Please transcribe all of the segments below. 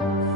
嗯。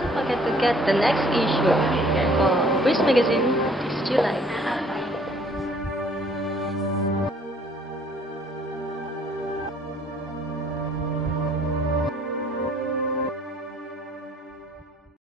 Forget to get the next issue for Breeze Magazine this July.